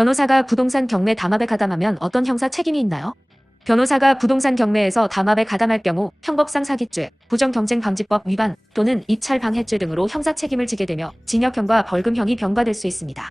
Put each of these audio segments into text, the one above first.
변호사가 부동산 경매 담합에 가담하면 어떤 형사 책임이 있나요? 변호사가 부동산 경매에서 담합에 가담할 경우 형법상 사기죄, 부정경쟁방지법 위반 또는 입찰 방해죄 등으로 형사 책임을 지게 되며 징역형과 벌금형이 병과될 수 있습니다.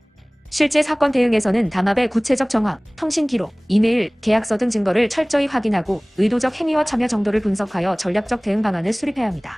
실제 사건 대응에서는 담합의 구체적 정황, 통신 기록, 이메일, 계약서 등 증거를 철저히 확인하고 의도적 행위와 참여 정도를 분석하여 전략적 대응 방안을 수립해야 합니다.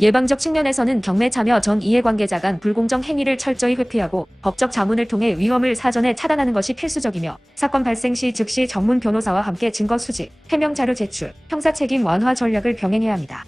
예방적 측면에서는 경매 참여 전 이해관계자 간 불공정 행위를 철저히 회피하고 법적 자문을 통해 위험을 사전에 차단하는 것이 필수적이며 사건 발생 시 즉시 전문 변호사와 함께 증거 수집, 해명 자료 제출, 형사 책임 완화 전략을 병행해야 합니다.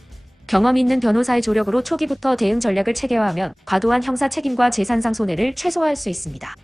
경험 있는 변호사의 조력으로 초기부터 대응 전략을 체계화하면 과도한 형사 책임과 재산상 손해를 최소화할 수 있습니다.